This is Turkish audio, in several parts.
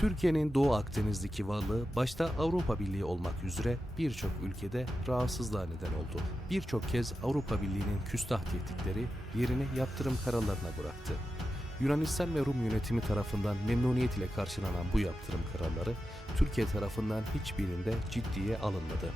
Türkiye'nin Doğu Akdeniz'deki varlığı başta Avrupa Birliği olmak üzere birçok ülkede rahatsızlığa neden oldu. Birçok kez Avrupa Birliği'nin küstah tehditleri yerini yaptırım kararlarına bıraktı. Yunanistan ve Rum yönetimi tarafından memnuniyet ile karşılanan bu yaptırım kararları Türkiye tarafından hiçbirinde ciddiye alınmadı.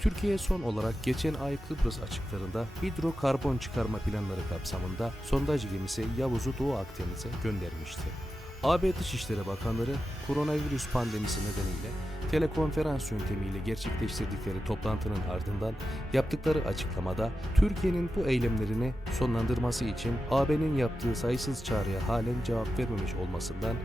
Türkiye son olarak geçen ay Kıbrıs açıklarında hidrokarbon çıkarma planları kapsamında sondaj gemisi Yavuz'u Doğu Akdeniz'e göndermişti. AB Dışişleri Bakanları koronavirüs pandemisi nedeniyle telekonferans yöntemiyle gerçekleştirdikleri toplantının ardından yaptıkları açıklamada Türkiye'nin bu eylemlerini sonlandırması için AB'nin yaptığı sayısız çağrıya halen cevap vermemiş olmasından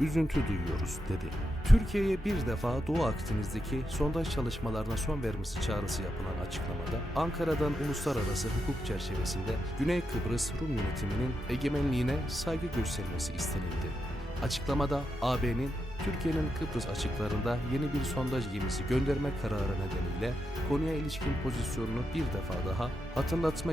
üzüntü duyuyoruz dedi. Türkiye'ye bir defa Doğu Akdeniz'deki sondaj çalışmalarına son vermesi çağrısı yapılan açıklamada Ankara'dan uluslararası hukuk çerçevesinde Güney Kıbrıs Rum yönetiminin egemenliğine saygı göstermesi istenildi. Açıklamada AB'nin Türkiye'nin Kıbrıs açıklarında yeni bir sondaj gemisi gönderme kararı nedeniyle konuya ilişkin pozisyonunu bir defa daha hatırlatma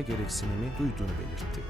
gereksinimi duyduğunu belirtti.